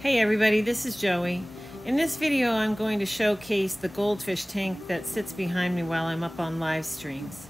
Hey everybody, this is Joey. In this video I'm going to showcase the goldfish tank that sits behind me while I'm up on live streams.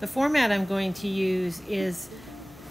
The format I'm going to use is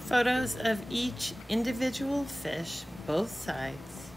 photos of each individual fish, both sides,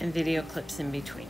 and video clips in between.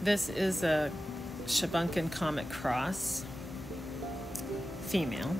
This is a Shubunkin Comet Cross, female,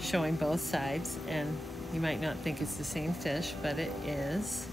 showing both sides, and you might not think it's the same fish, but it is.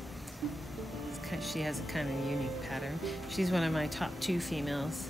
Kind of, she has a kind of unique pattern. She's one of my top two females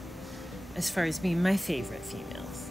as far as being my favorite females.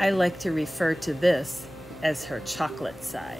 I like to refer to this as her chocolate side.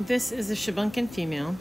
This is a Shubunkin female.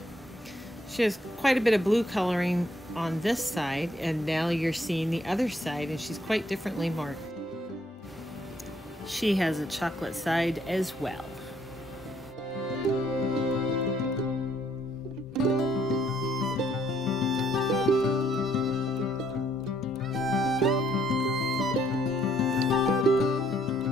She has quite a bit of blue coloring on this side and now you're seeing the other side and she's quite differently marked. She has a chocolate side as well.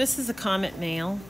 This is a comet male.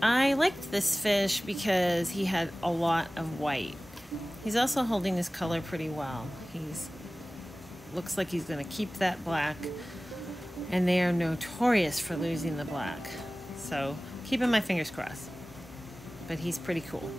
I liked this fish because he had a lot of white. He's also holding his color pretty well. He's looks like he's going to keep that black and they are notorious for losing the black. So keeping my fingers crossed. But he's pretty cool.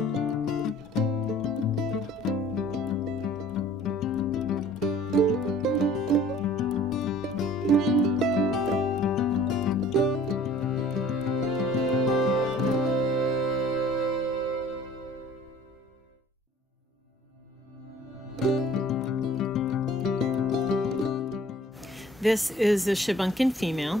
This is a Shubunkin female.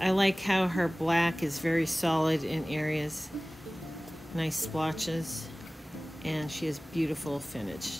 I like how her black is very solid in areas, nice splotches, and she has beautiful finish.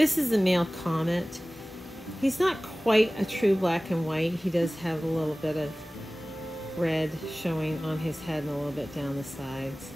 This is the male comet. He's not quite a true black and white. He does have a little bit of red showing on his head and a little bit down the sides.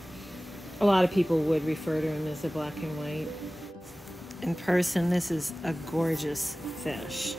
A lot of people would refer to him as a black and white. In person, this is a gorgeous fish.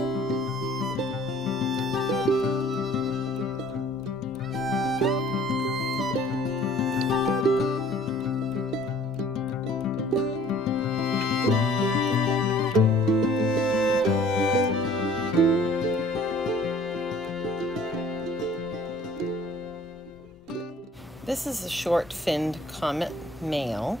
This is a short-finned comet male.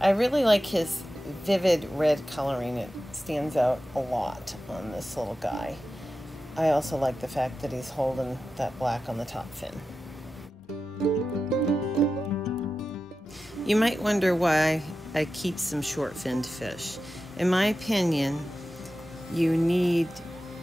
I really like his vivid red coloring. It stands out a lot on this little guy. I also like the fact that he's holding that black on the top fin. You might wonder why I keep some short-finned fish. In my opinion, you need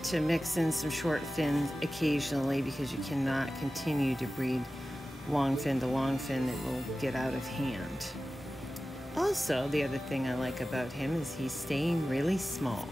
to mix in some short fins occasionally because you cannot continue to breed long fin to long fin, that will get out of hand. Also, the other thing I like about him is he's staying really small.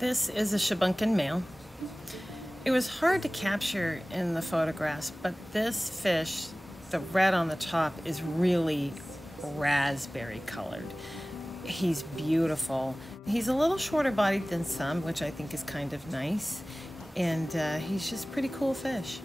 This is a Shubunkin male. It was hard to capture in the photographs, but this fish, the red on the top, is really raspberry colored. He's beautiful. He's a little shorter bodied than some, which I think is kind of nice. And uh, he's just pretty cool fish.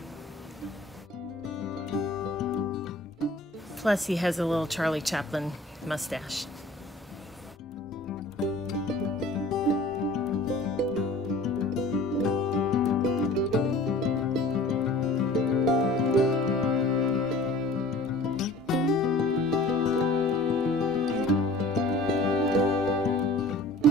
Plus he has a little Charlie Chaplin mustache.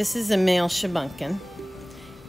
This is a male Shubunkin.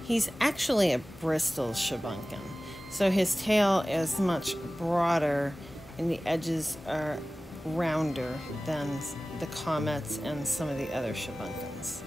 He's actually a Bristol Shubunkin. So his tail is much broader and the edges are rounder than the comets and some of the other Shubunkins.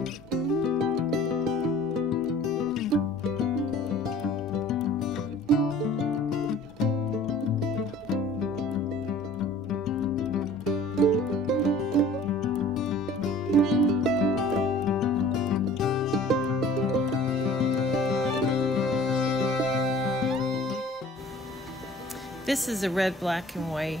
This is a red, black, and white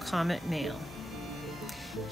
comet male.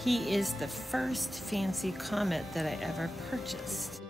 He is the first fancy comet that I ever purchased.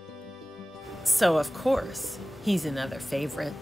So of course, he's another favorite.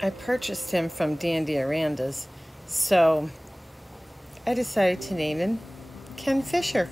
I purchased him from Dandy Oranda's, so I decided to name him Ken Fisher.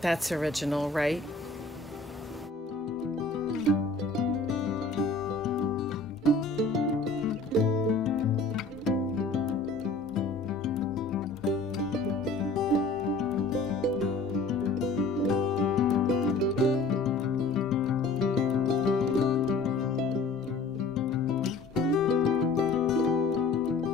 That's original, right?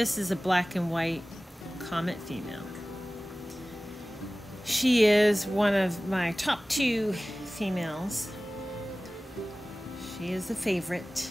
This is a black and white comet female. She is one of my top two females. She is a favorite.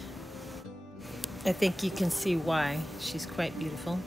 I think you can see why. She's quite beautiful.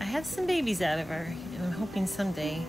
I have some babies out of her, and I'm hoping someday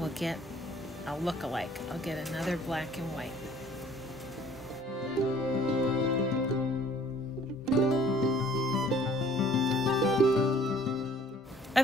we'll get a look-alike. I'll get another black and white.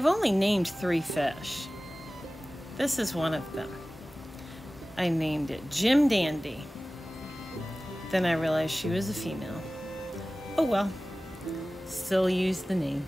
I've only named three fish. This is one of them. I named it Jim Dandy. Then I realized she was a female. Oh well, still use the name.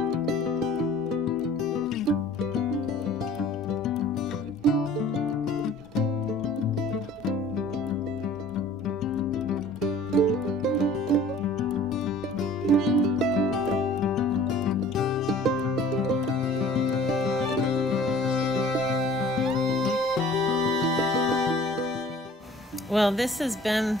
Well, this has been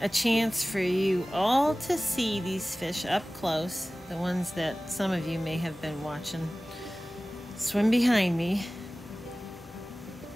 a chance for you all to see these fish up close, the ones that some of you may have been watching swim behind me.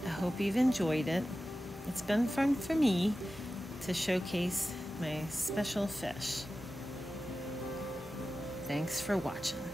I hope you've enjoyed it. It's been fun for me to showcase my special fish. Thanks for watching.